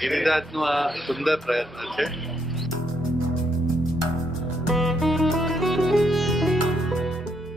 ગિરિરાજનો આ સુંદર પ્રયત્ન છે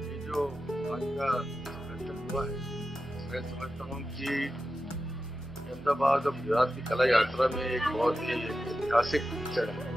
ये जो आज का प्रदर्शन हुआ है मैं समझता हूँ कि अहमदाबाद और गुजरात की कला यात्रा में एक बहुत ही ऐतिहासिक क्षण है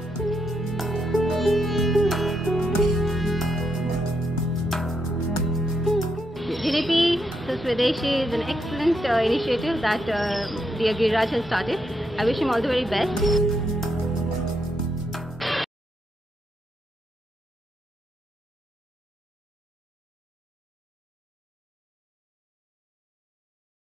GDP to Swadeshi is an excellent uh, initiative that uh, Dear Giriraj has started. I wish him all the very best.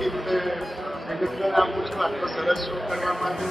પૂરી ટીમને અભિનંદન આપું છું આટલો સરસ શો કરવા માટે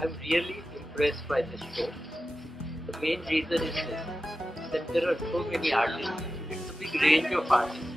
I'm really impressed by this show. The main reason is this that there are so many artists. It's a big range of artists from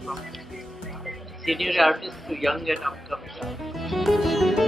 Senior artists to young and upcoming artists.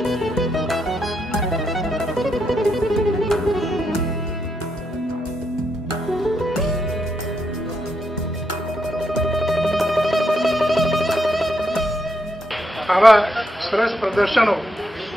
આવા સરસ પ્રદર્શનો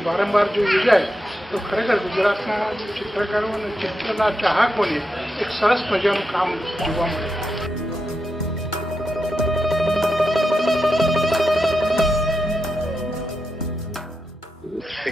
વારંવાર જો યોજાય તો ખરેખર ગુજરાતના ચિત્રકારો અને ચિત્રના ચાહકોને એક સરસ મજાનું કામ જોવા મળે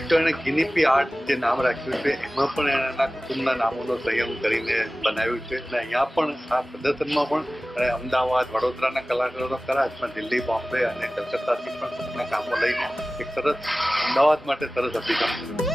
એક અને ગિનિપી આર્ટ જે નામ રાખ્યું છે, એમાં પણ એના કુટુંબના નામોનો સંયમ કરીને બનાવ્યું છે. અને અહીંયા પણ આ પ્રદર્શનમાં પણ, અને અમદાવાદ, વડોદરાના કલાકારો ખરા પણ દિલ્હી, બોમ્બે અને કલકત્તાથી પણ એના કામો લઈને એક સરસ અમદાવાદ માટે સરસ અભિગમ કર્યો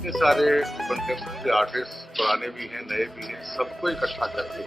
इतने सारे कंटेम्प्रेरी आर्टिस्ट पुराने भी हैं, नए भी हैं, सबको इकट्ठा करके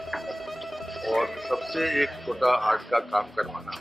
और सबसे एक छोटा आर्ट का काम करवाना।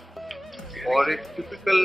और एक टिपिकल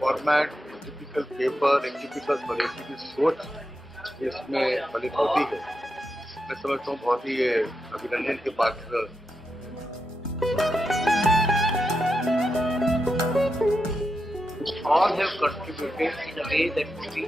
फॉर्मेट टिपिकल पेपर एक टिपिकल वैरायटी की सोच इसमें फलित होती है। मैं समझता हूँ बहुत ही अभिनंदन के पात्र All have contributed in a way that would be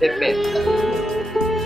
their best.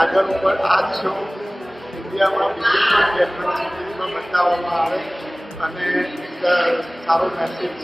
આગળ ઉપર આ શો ઇન્ડિયામાં પણ બતાવવામાં આવે અને સારો મેસેજ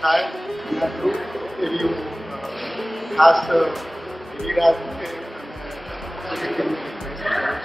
થાય એના થ્રુ એવી હું ખાસ ગિરિરાજ.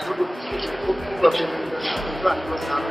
ખૂબ ખૂબ અભિનંદન આટલો સારો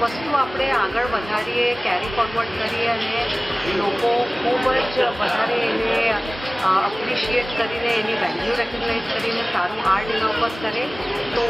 વસ્તુ આપણે આગળ વધારીએ કેરી ફોરવર્ડ કરીએ અને લોકો ખૂબ જ વધારે એને અપ્રિશિએટ કરીને એની વેલ્યુ રેકગ્નાઇઝ કરીને સારું આર્ટ ઉપર કરે. તો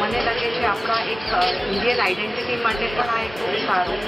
મને લાગે છે આપણા એક ઇન્ડિયન આઇડેન્ટિટી માટે પણ આ એક બહુ સારું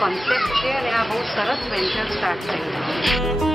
કોન્સેપ્ટ છે અને આ બહુ સરસ વેન્ચર સ્ટાર્ટ થયું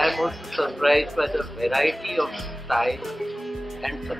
I'm also surprised by the variety of style. And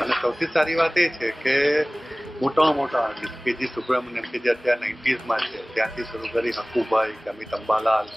અને સૌથી સારી વાત એ છે કે મોટામાં મોટા આર્ટિસ્ટ કે જે સુબ્રમણ્યમ કે જે અત્યારે નાઇન્ટીઝમાં છે, ત્યાંથી શરૂ કરી હકુભાઈ અમિત અંબાલાલ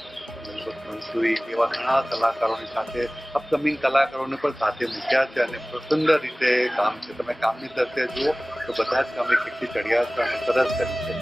મંસૂરી એવા ઘણા કલાકારોની સાથે અપકમિંગ કલાકારોને પણ સાથે મૂક્યા છે અને સુંદર રીતે કામ છે. તમે કામની દ્રષ્ટિએ જુઓ તો બધા જ કામ એક એકથી ચડિયા છે અને સરસ કરી છે.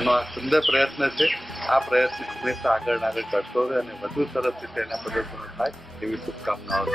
એનો આ સુંદર પ્રયત્ન છે. આ પ્રયત્ન હંમેશા આગળ આગળ કરતો રહે અને વધુ સરસ રીતે એના પ્રદર્શનો થાય એવી શુભકામનાઓ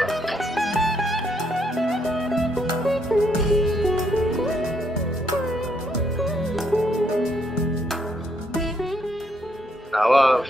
આવા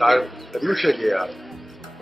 આવા કર્યું છે જે આ,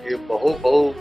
એ બહુ બહુ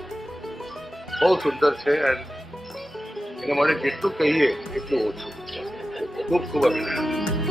બહુ સુંદર છે એન્ડ એને માટે જેટલું કહીએ એટલું ઓછું. ખૂબ ખૂબ અભિનંદન.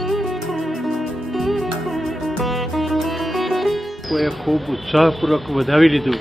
લોકોએ ખૂબ ઉત્સાહપૂર્વક વધાવી લીધું.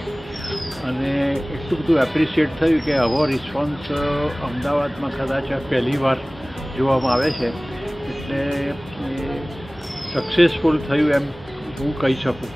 અને એટલું બધું એપ્રિશિએટ થયું કે આવો રિસ્પોન્સ અમદાવાદમાં કદાચ આ પહેલી વાર જોવામાં આવે છે. એટલે સક્સેસફુલ થયું એમ હું કહી શકું.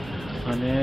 અને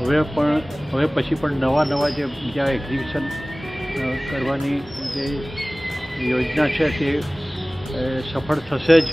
હવે પણ, હવે પછી પણ નવા નવા જે બીજા એક્ઝિબિશન કરવાની જે યોજના છે તે સફળ થશે જ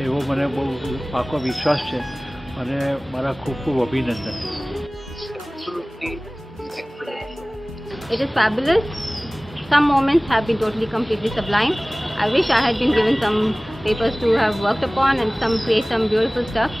એવો મને બહુ પાકો વિશ્વાસ છે. અને મારા ખૂબ ખૂબ અભિનંદન Absolutely excellent. It is fabulous. Some moments have been totally completely sublime. I wish I had been given some papers to have worked upon and some create some beautiful stuff.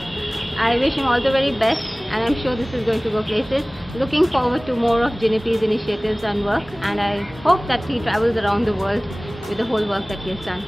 I wish him all the very best and I'm sure this is going to go places. Looking forward to more of Jinipi's initiatives and work and I hope that he travels around the world with the whole work that he has done.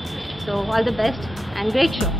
So all the best and great show.